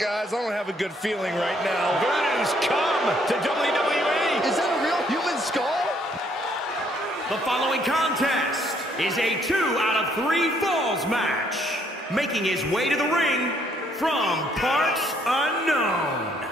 guys, I don't have a good feeling right now. Voodoo's come to WWE. Is that a real human skull? The following contest is a two out of three falls match. Making his way to the ring from parts unknown.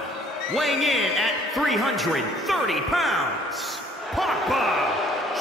Weighing in at 330 pounds, Papa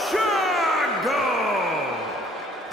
Shango.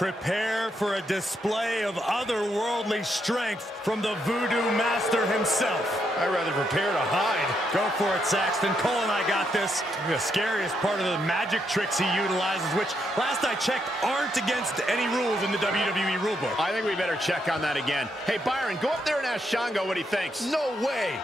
Prepare for a display of otherworldly strength from the voodoo master himself. I'd rather prepare to hide. Go for it, Saxton. Cole and I got this. The scariest part of the magic tricks he utilizes, which last I checked aren't against any rules in the WWE rulebook. I think we better check on that again. Hey, Byron, go up there and ask Shango what he thinks. No way.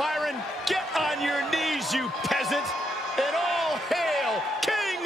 Byron, get on your knees, you peasant, and all hail King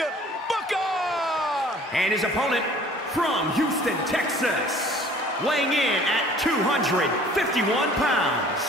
Booker! And his opponent from Houston, Texas, weighing in at 251 pounds,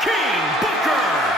King Booker.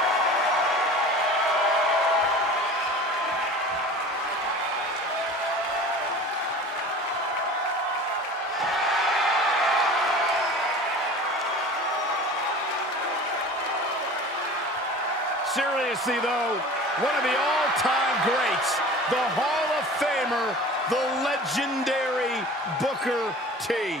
Seriously, though, one of the all-time greats, the Hall Famer, the legendary Booker T.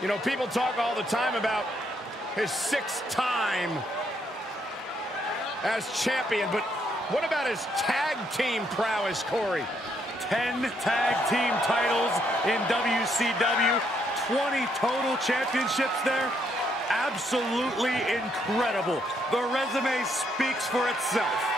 You know, people talk all the time about his sixth time as champion, but what about his tag team prowess, Corey? 10 tag team titles in WCW, 20 total championships there. Absolutely incredible. The resume speaks for itself.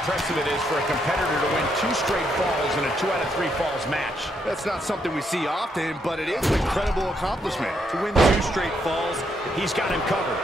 Impressive it is for a competitor to win two straight falls in a two out of three falls match. That's not something we see often, but it is an incredible accomplishment. To win two straight falls, He's got him covered.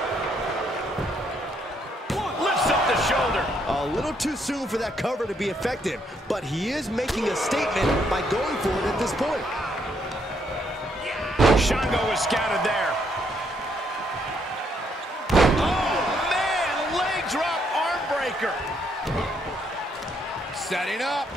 Lifts up the shoulder. A little too soon for that cover to be effective, but he is making a statement by going for it at this point. Shango was scouted there. Oh, man! Leg drop arm breaker. Setting up.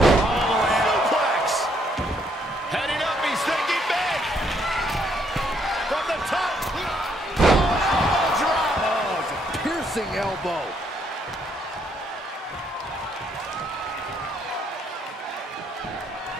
Oh, suplex. Heading up, he's thinking big. From the top. Oh, elbow drop. Oh, it's a piercing elbow.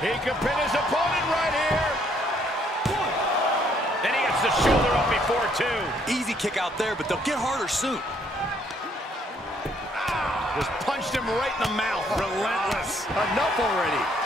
He could pin his opponent right here. Then he gets the shoulder up before two. Easy kick out there, but they'll get harder soon. Just punched him right in the mouth. Relentless. Enough already.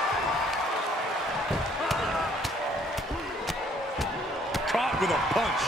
caught with a punch.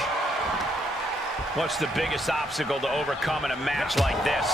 What's the biggest obstacle to overcome in a match like this?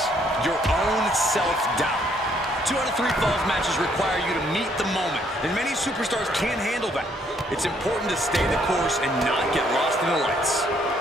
Your own self-doubt. Two out of three falls matches require you to meet the moment, and many superstars can't handle that. It's important to stay the course and not get lost in the lights.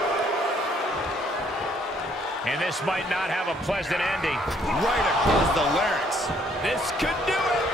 And this might not have a pleasant ending. Right across the larynx. This could do it.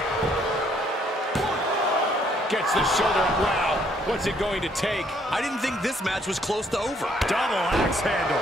Gets the shoulder up. Wow, what's it going to take? I didn't think this match was close to over. Double axe handle.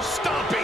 Stomping.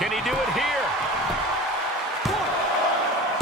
Can he do it here? One,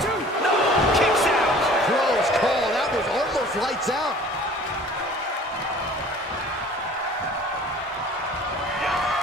two, no, kicks out. Close call. That was almost lights out.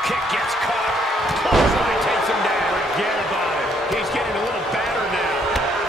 Kick gets caught. Clothesline takes him down. Forget about it. He's getting a little battered now.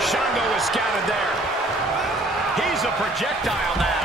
Shango is scouted there. He's a projectile now.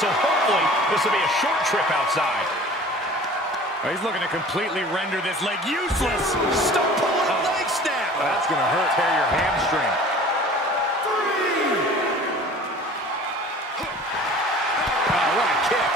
So hopefully this will be a short trip outside. Oh, he's looking to completely render this leg useless. Stop pulling a oh. leg snap. That's going to hurt. Tear your hamstring. Oh, what a kick.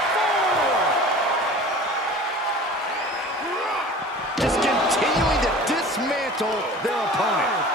Just continuing to dismantle their opponent.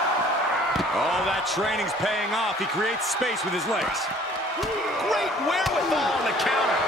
Oh, that training's paying off. He creates space with his legs. Wherewithal on the counter.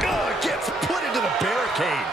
Ugh, gets put into the barricade.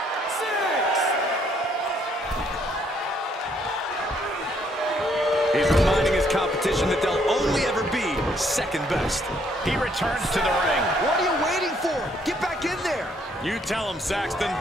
He's reminding his competition that they'll only ever be second best. He returns to the ring. What are you waiting for? Get back in there. You tell him, Saxton.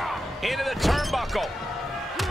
Into the turnbuckle.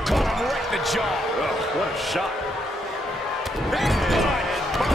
Caught him right in the jaw. what a shot. Big foot. Oh,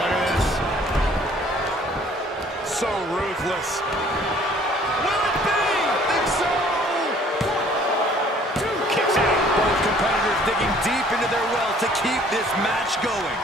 look at this. So ruthless. Will it be? think so. Two. Kicks out. Both competitors digging deep into their well to keep this match going.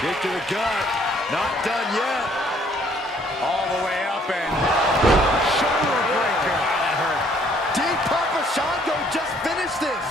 Kick to the gut. Not done yet. All the way up and Shoulder breaker. That hurt. Did Papa Shango just finish this?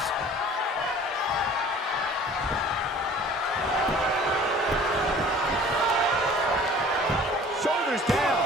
Shoulders down.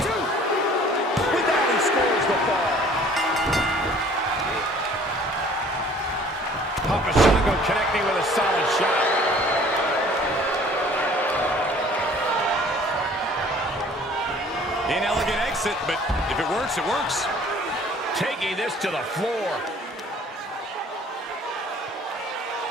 Two. With that, he scores the fall. Papa Shango connecting with a solid shot. inelegant exit, but if it works, it works. Taking this to the floor.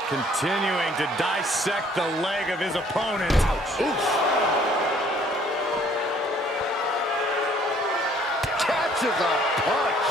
Continuing to dissect the leg of his opponent. Ouch! Catches a punch.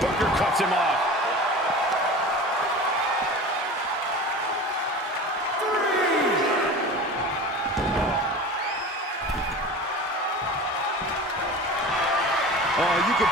Booker cuts him off.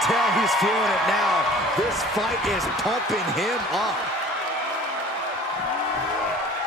Tell he's feeling it now. This fight is pumping him up.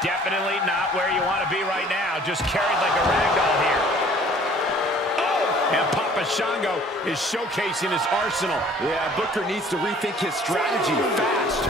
Definitely not where you want to be right now. Just carried like a rag doll here. Oh! And Papa Shango is showcasing his arsenal. Yeah, Booker needs to rethink his strategy fast.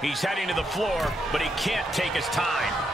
He's heading to the floor, but he can't take his time.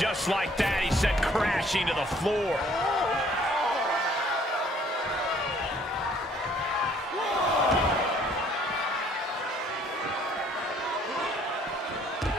Just like that, he sent crashing to the floor.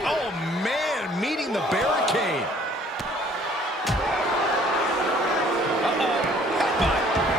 Oh, man, meeting the barricade.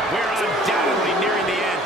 We're undoubtedly nearing the end.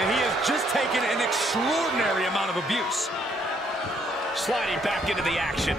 And he has just taken an extraordinary amount of abuse. Sliding back into the action.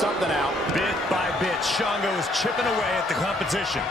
Something out. Bit by bit, Shango is chipping away at the competition.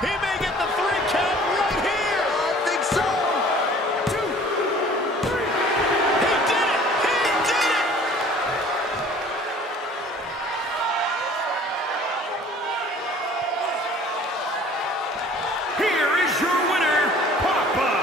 He may get the three count right here. I think so. Two, three. He did it. He did it. Here is your winner, Papa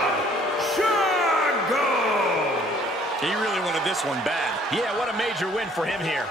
Shango. He really wanted this one bad. Yeah, what a major win for him here.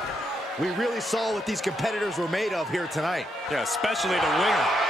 We really saw what these competitors were made of here tonight. Yeah, especially the winger.